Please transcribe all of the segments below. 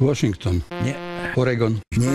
Washington. Nie. Oregon. Nie.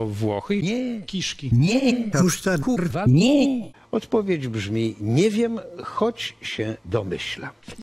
Włochy? Nie. Kiszki. Nie. Tak. Już kurwa. Nie. Odpowiedź brzmi: Nie wiem, choć się domyślam.